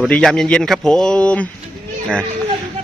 สวัสดียามเย็นๆครับผมนะ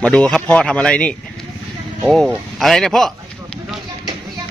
มาดูครับพ่อทำอะไรนี่ โอ้อะไรเนี่ยพ่อ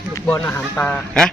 ลูกบอลอาหารปลาฮะ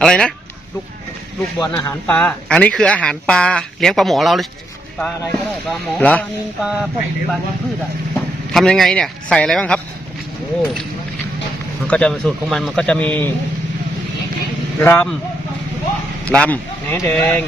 อะไรนะลูกลูกบอลอาหารปลาอันนี้คืออาหารปลาเลี้ยงปลาหมอเราเลยปลาอะไรก็ได้ปลาหมอเหรอปลานิลปลาพวกปลากินพืชอะทำยังไงเนี่ย ใส่อะไรบ้างครับโอ้มันก็จะเป็นสูตรของมันมันก็จะมีรลำแหนแดง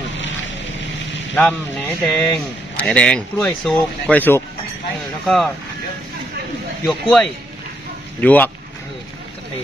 รำแหนแดงำแหนแดงกล้วยสุกกล้วยสุกเออแล้วก็หยวกกล้วยหยวกเออไอ้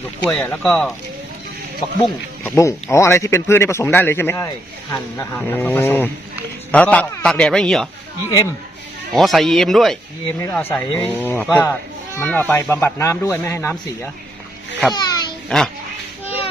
หยวกกล้วยอะแล้วก็ปักบุ้งผักบุ้งอ๋ออะไรที่เป็นพืชนี่ผสมได้เลยใช่ไหมใช่หั่นอาหารอืแล้วก็ผสมมแล้วตากก็ตากแดดไว้อย่างนี้เหรอ EM อ๋อใส่ EM ด้วย EM นี่ก็เอาใส่โอ้ ว่ามันเอาไปบำบัดน้ำด้วยไม่ให้น้ำเสีย ครับอะ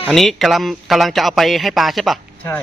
อันนี้กำลังกำลังจะเอาไปให้ปลาใช่ปะใช่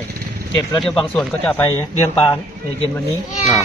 เก็บแล้วเดี๋ยวบางส่วนก็จะเอาไปเลี้ยงปลาในเย็นวันนี้ อ่า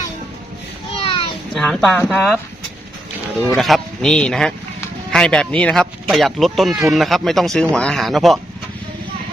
อาหารปลาครับมาดูนะครับ นี่นะฮะให้แบบนี้นะครับ ประหยัดลดต้นทุนนะครับ ไม่ต้องซื้อหัวอาหารนะพ่อ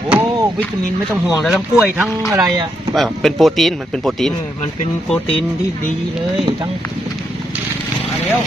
โอ้วิตามินไม่ต้องห่วงแล้วทั้งกล้วยทั้งอะไรอะเออเป็นโปรตีนมันเป็นโปรตีน เออมันเป็นโปรตีนที่ดีเลยทั้งมาเร็ว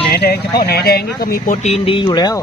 แหนแดงเฉพาะแหนแดงนี่ก็มีโปรตีนดีอยู่แล้ว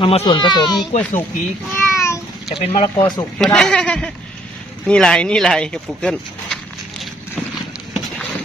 มันมาส่วนผสมมีกล้วยสุกอีก จะเป็นมะละกอสุกก็ได้ นี่ไรนี่ไรกับ Google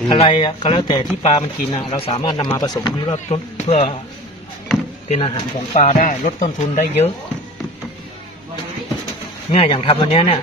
อะไรอะก็แล้วแต่ที่ปลามันกินอะเราสามารถนำมาผสมเพื่อต้นเพื่อเป็นอาหารของปลาได้ ลดต้นทุนได้เยอะ เนี่ยอย่างทำวันเนี้ยเนี่ย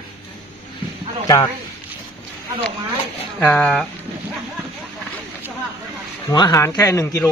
จากอ่าหัวอาหารแค่หนึ่งกิโล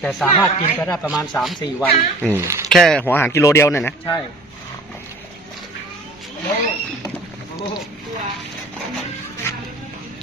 แต่สามารถกินไปได้ประมาณสามสี่วันอืมแค่หัวอาหารกิโลเดียวเนี่ยนะใช่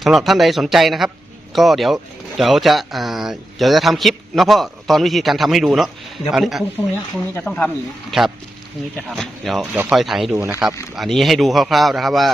สำหรับท่านใดสนใจนะครับ ก็เดี๋ยวเดี๋ยวจะอ่าเดี๋ยวจะทำคลิปเนาะพ่อตอนวิธีการทำให้ดูเนาะ เดี๋ยวพรุ่งพรุ่งพรุ่งนี้พรุ่งนี้จะต้องทำอีกครับ พรุ่งนี้จะทำเดี๋ยวเดี๋ยวค่อยถ่ายให้ดูนะครับ อันนี้ให้ดูคร่าวๆนะครับว่า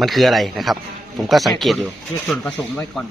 มันคืออะไรนะครับ ผมก็สังเกตอยู่แยกส่วนผสมไว้ก่อน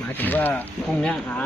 หมายถึงว่าพรุ่งนี้หา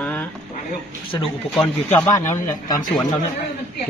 สดุอุปกรณ์อยู่เจ้าบ้านแล้วนี่แหละตามสวนเราเนี่ย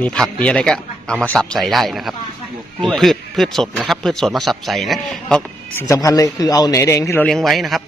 มีผักมีอะไรก็ เอามาสับใส่ได้นะครับหยวกกเป็ล้นวยพืชพืชสดนะครับ พืชสดมาสับใส่นะเพราะสิ่งสำคัญเลยคือเอาแหนแดงที่เราเลี้ยงไว้นะครับ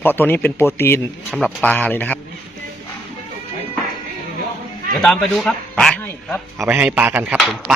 เพราะตัวนี้เป็นโปรตีนสำหรับปลาเลยนะครับเดี๋ยวตามไปดูครับไปให้ครับ เอาไปให้ปลากันครับผมไป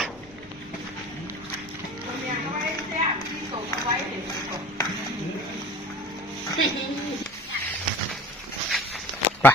ไป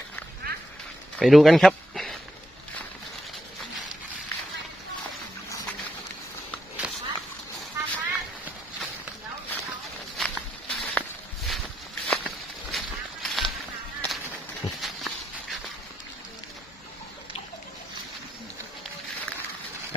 ไปดูกันครับ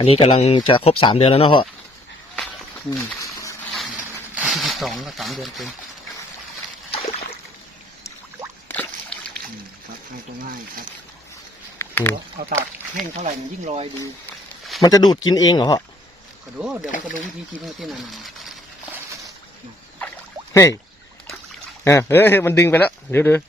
นนี้กำลังจะครบสามเดือนแล้วเนาะพ่ออืมที่สิบสองก็สามเดือนเองอืมครับให้ก็ง่ายครับอืมเอาตากแห้งเท่าไหร่มันยิ่งลอยดีมันจะดูดกินเองเหรอพ่อกระโดดเดี๋ยวมันก็ดูวิธีกินที่นั่นน่ะเฮ้ยเออเฮ้ยมันดึงไปแล้วเดี๋ยวเดี๋ยว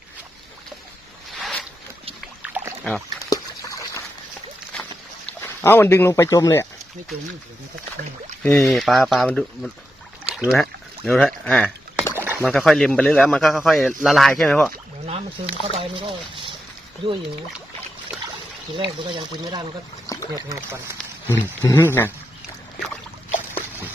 เอา เอามันดึงลงไปจมเลยอะไม่จมเดี๋ยวมันก็แห้งนี่ปลาปลามันดูมันดูนะฮะดูนะฮะอ่ามันค่อยๆเลียมไปเรื่อยๆมันก็ค่อยๆละลายใช่ไหมพ่อเดี๋ยวน้ำมันซึมเข้าไปมันก็ยุ่ยอยู่นะทีแรกมันก็ยังกินไม่ได้มันก็แหบๆก่อน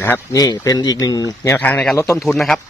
นะครับ นี่เป็นอีกหนึ่งแนวทางในการลดต้นทุนนะครับ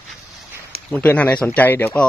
เพื่อนๆท่านไหนสนใจ เดี๋ยวก็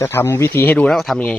จะทำวิธีให้ดูนะว่าทำยังไง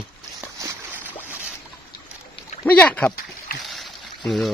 ไม่ยากครับ เออ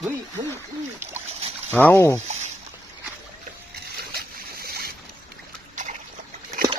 เฮ้ยเฮ้ยเฮ้ยเอา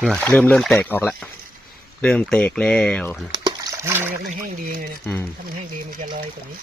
เนี่ยเริ่มเริ่มแตกออกแล้วเริ่มแตกแล้วให้มันยังไม่แห้งดีไงเนี่ยอืมถ้ามันแห้งดีมันจะลอยกว่านี้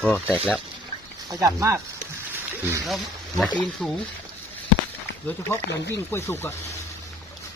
โอ้แตกแล้วประหยัดมากอืม แล้วโปรตีนสูง โดยเฉพาะอย่างยิ่งกล้วยสุกอะ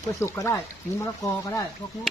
กล้วยสุกก็ได้มีมะละกอก็ได้พวกนี้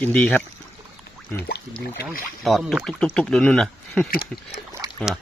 กินดีครับ อืมกินดีจังตอดตุ๊บตุ๊บตุ๊บตุ๊บดูนู่นนะ อะ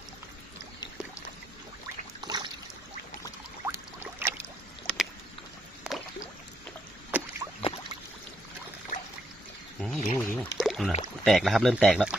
อืม ดูดูนู่นนะแตกแล้วครับ เริ่มแตกแล้ว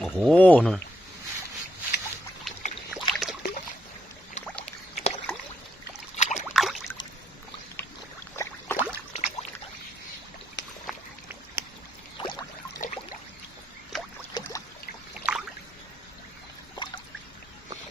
โอ้โหนู่น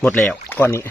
หมดแล้วก้อนนี้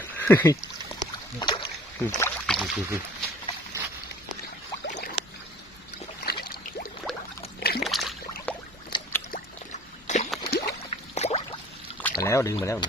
มาแล้วดึงมาแล้ว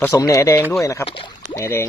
ผสมแหนแดงด้วยนะครับแหนแดง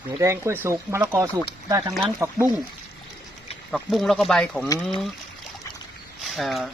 เหนือแดงกล้วยสุกมะละกอสุกได้ทั้งนั้นผักบุ้งผักบุ้งแล้วก็ใบของเอ่อ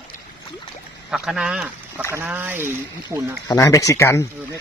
ผักคะน้าผักคะน้าไอ้ญี่ปุ่นอะคณะเม็กซิกันเออไม่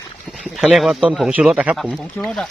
เขาเรียกว่าต้นผงชูรสนะครับ ผมผงชูรสอะ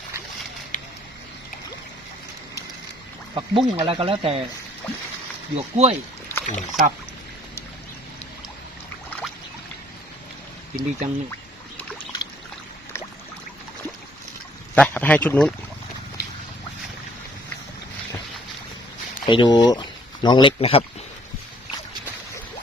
ผักบุ้งอะไรก็แล้วแต่หยวกกล้วยอืมสับ กินดีจังเนี่ยไปเอาไปให้ชุดนู้น ไปดูน้องเล็กนะครับ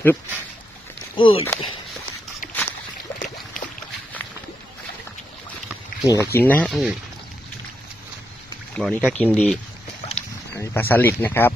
ปึ๊บเอ้ยนี่ก็กินนะอืมบ่อนี้ก็กินดี อันนี้ปลาสลิดนะครับ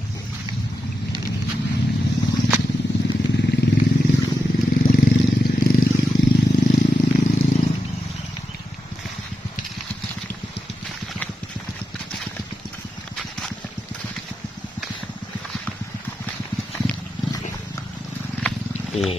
นี่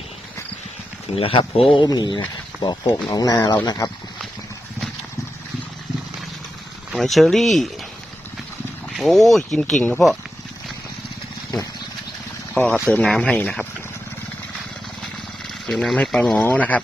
ถึงแล้วครับผมนี่นะบ่อโคกน้องนาเรานะครับหอยเชอรี่ โอ้ยกินเก่งนะพ่อพ่อก็เติมน้ำให้นะครับ เติมน้ำให้ปลาหมอนะครับ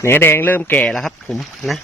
เนื้อแดงเริ่มแก่แล้วครับผมนะ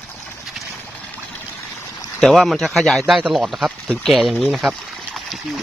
แต่ว่ามันจะขยายได้ตลอดนะครับ ถึงแก่อย่างนี้นะครับ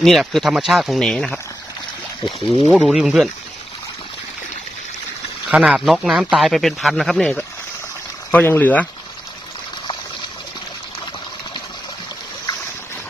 นี่แหละคือธรรมชาติของเหนนะครับโอ้โหดูที่เพื่อนๆขนาดนกน้ำตายไปเป็นพันนะครับเนี่ยก็ยังเหลือ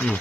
อืม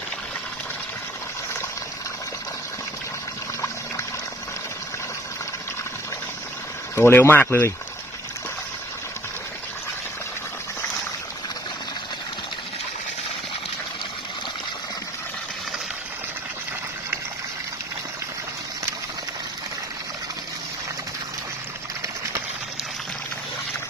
โตเร็วมากเลย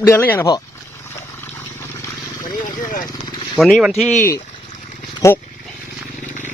บเดือนแล้วยังนะพ่อ วันนี้วันที่อะไหรวันนี้วันที่หก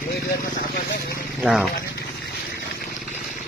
เลยเดือนมาสามวันแล้วอ้าว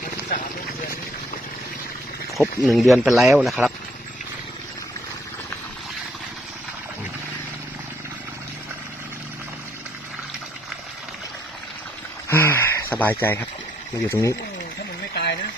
วันที่สามเดือนครบหนึ่งเดือนไปแล้วนะครับ สบายใจครับ มาอยู่ตรงนี้โอ้ถ้ามันไม่ตายนะ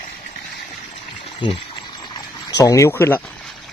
สองนิ้วขึ้นแล้ว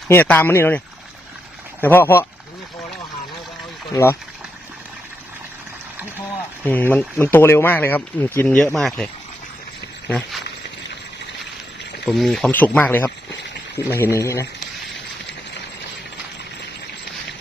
เนี่ยตามมานี่แล้วเนี่ยเดี๋ยวพ่อพ่อมันไม่พอแล้วอาหารเราก็เอาอีกคนเหรอไม่พออะอืมมันมันโตเร็วมากเลยครับมันกินเยอะมากเลย นะผมมีความสุขมากเลยครับที่มาเห็นอย่างนี้นะ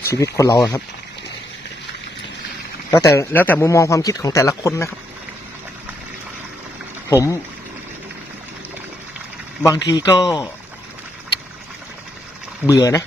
ชีวิตคนเราอะครับ แล้วแต่แล้วแต่มุมมองความคิดของแต่ละคนนะครับ ผม บางทีก็ เบื่อนะ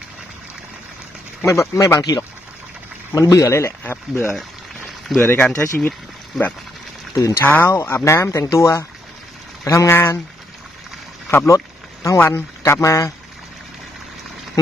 ไม่ไม่บางทีหรอก มันเบื่อเลยแหละครับ เบื่อ เบื่อในการใช้ชีวิตแบบตื่นเช้า อาบน้ำแต่งตัวไปทำงาน ขับรถทั้งวันกลับมา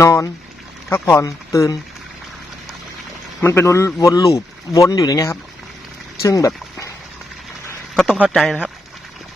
นอนพักผ่อนตื่น มันเป็นวนวนลูปวนอยู่อย่างเงี้ยครับ ซึ่งแบบ ก็ต้องเข้าใจนะครับ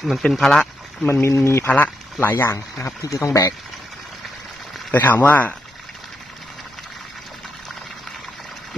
มันเป็นภาระมันมีมีภาระหลายอย่างนะครับ ที่จะต้องแบก แต่ถามว่า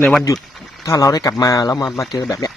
ในวันหยุดถ้าเราได้กลับมาแล้วมามาเจอแบบเนี้ย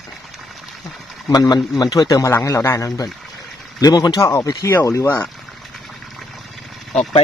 มันมันมันช่วยเติมพลังให้เราได้นะเพื่อนหรือบางคนชอบออกไปเที่ยวหรือว่า ออกไป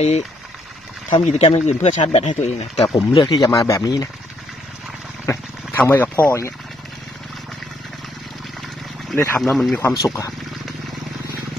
ทำกิจกรรมอื่นเพื่อชาร์จแบตให้ตัวเองนะแต่ผมเลือกที่จะมาแบบนี้นะนะทำไว้กับพ่ออย่างเงี้ยได้ทำแล้วมันมีความสุขครับ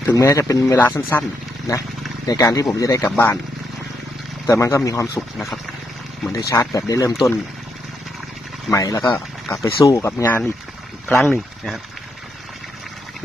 ถึงแม้จะเป็นเวลาสั้น ๆ นะในการที่ผมจะได้กลับบ้าน แต่มันก็มีความสุขนะครับ เหมือนได้ชาร์จแบตได้เริ่มต้น ใหม่แล้วก็กลับไปสู้กับงานอีกครั้งหนึ่งนะครับ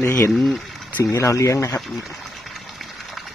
ได้เห็นสิ่งที่เราเลี้ยงนะครับ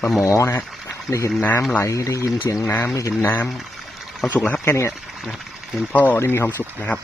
ปลาหมอนะฮะได้เห็นน้ำไหลได้ยินเสียงน้ำได้เห็นน้ำความสุขแล้วครับแค่นี้นะครับเห็นพ่อได้มีความสุขนะครับ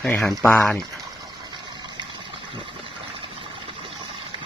ให้อาหารปลาเนี่ย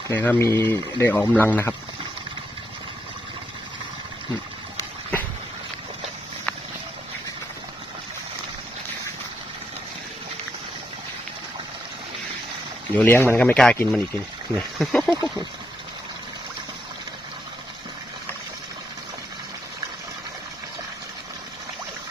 แกก็มีได้ออกกำลังนะครับ ดี๋ยวเลี้ยงมันก็ไม่กล้ากินมันอีกทีเนี่ย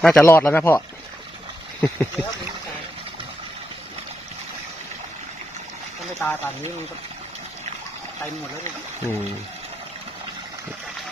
น่าจะรอดแล้วนะพ่อ ถ้าไม่ตายป่านนี้มันก็เต็มหมดแล้วเนี่ยอืม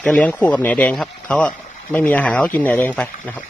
ก็เลี้ยงคู่กับแหนแดงครับ เขาอะไม่มีอาหารเขากินแหนแดงไปนะครับ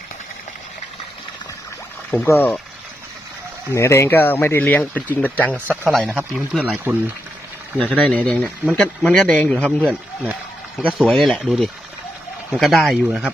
ผมก็ แหนแดงก็ไม่ได้เลี้ยงเป็นจริงเป็นจังสักเท่าไหร่นะครับมีเพื่อนๆหลายคนอยากจะได้แหนแดงเนี่ยมันก็มันก็แดงอยู่นะครับเพื่อนๆนะมันก็สวยเลยแหละดูดิมันก็ได้อยู่นะครับ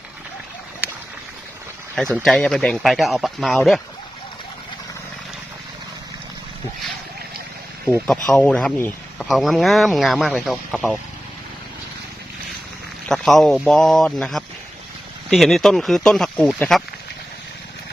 ใครสนใจจะไปแบ่งไปก็เอามาเอาเด้อปลูกกะเพรานะครับ นี่กะเพรางามงามๆงามมากเลยครับกะเพรากะเพราบอนนะครับ ที่เห็นในต้นคือต้นผักกูดนะครับ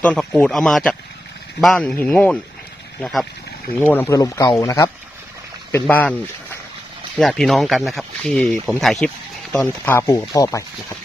ต้นผักกูดเอามาจาก บ้านหินโง่นนะครับหินโง่นอำเภอลมเก่านะครับ เป็นบ้านญาติพี่น้องกันนะครับ ที่ผมถ่ายคลิปตอนพาปู่กับพ่อไปนะครับ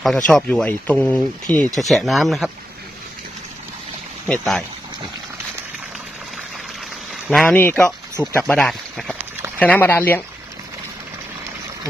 เขาจะชอบอยู่ไอ้ตรงที่แฉะน้ำนะครับ ไม่ตาย น้ำนี่ก็สูบจากบาดาลนะครับใช้น้ำบาดาลเลี้ยงอ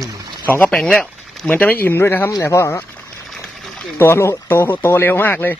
สองกระแปงแล้ว เหมือนจะไม่อิ่มด้วยนะครับเนี่ยพ่อเนาะตัวโลโตโตเร็วมากเลย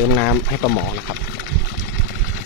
ติมน้ำให้ปลาหมอนะครับ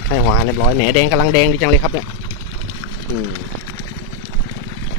ให้หัวาหารเรียบร้อยแหนแดงกำลังแดงดีจังเลยครับเนี่ย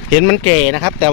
เห็นมันเก่นะครับ แต่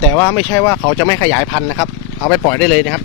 แต่ว่าไม่ใช่ว่าเขาจะไม่ขยายพันธุ์นะครับ เอาไปปล่อยได้เลยนะครับ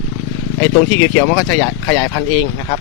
ไอ้ตรงที่เขียวๆมันก็จะขยายขยายพันธุ์เองนะครับ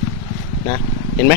นะเห็นไหม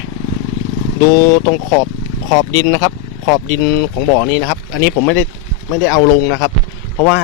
ดูตรงขอบขอบดินนะครับ ขอบดินของบ่อนี้นะครับ อันนี้ผมไม่ได้ไม่ได้เอาลงนะครับ เพราะว่า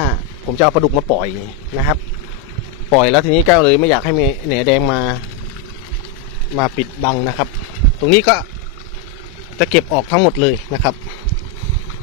ผมจะเอาปลาดุกมาปล่อยนะครับ ปล่อยแล้วทีนี้ก็เลยไม่อยากให้มีแหนแดงมา มาปิดบังนะครับ ตรงนี้ก็จะเก็บออกทั้งหมดเลยนะครับ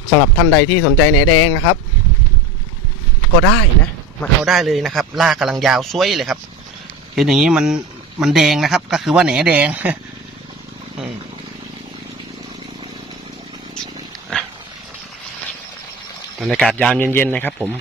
สำหรับท่านใดที่สนใจแหนแดงนะครับ ก็ได้นะมาเอาได้เลยนะครับลากกำลังยาวสวยเลยครับ เห็นอย่างนี้มันมันแดงนะครับ ก็คือว่าแหนแดงอืมอะบรรยากาศยามเย็นๆนะครับ ผม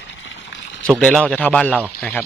สุกได้เล่าจะเท่าบ้านเรานะครับ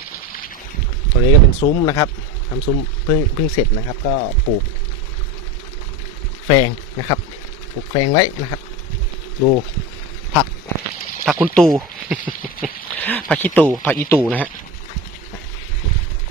ตรงนี้ก็เป็นซุ้มนะครับ ทำซุ้มเพิ่งเพิ่งเสร็จนะครับ ก็ปลูก แฟงนะครับ ปลูกแฟงไว้นะครับ ดูผักผักคุณตูผักขี้ตูผักอีตูนะฮะ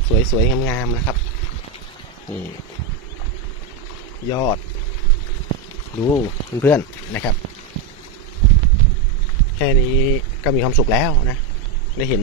สวยสวยๆงามๆนะครับนี่ยอด ดูเพื่อนๆนะครับ แค่นี้ก็มีความสุขแล้วนะ ได้เห็น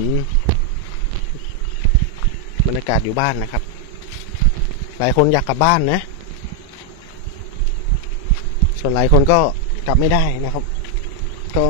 บรรยากาศอยู่บ้านนะครับ หลายคนอยากกลับบ้านนะ ส่วนหลายคนก็กลับไม่ได้นะครับ ก็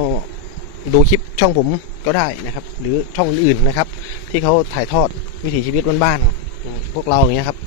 ดูคลิปช่องผมก็ได้นะครับ หรือช่องอื่นๆนะครับ ที่เขาถ่ายทอดวิถีชีวิตบ้านๆพวกเราอย่างเงี้ยครับ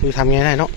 คือทำไงได้เนาะ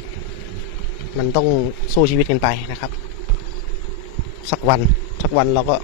มันต้องสู้ชีวิตกันไปนะครับ สักวันสักวันเราก็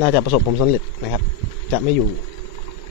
น่าจะประสบผลสำเร็จนะครับ จะไม่อยู่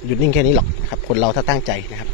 หยุดนิ่งแค่นี้หรอกนะครับ คนเราถ้าตั้งใจนะครับ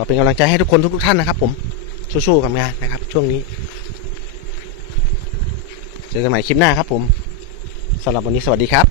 อเป็นกำลังใจให้ทุกคนทุกๆท่านนะครับ ผมสู้ๆกับงานนะครับ ช่วงนี้เจอกันใหม่คลิปหน้าครับผมสำหรับวันนี้สวัสดีครับ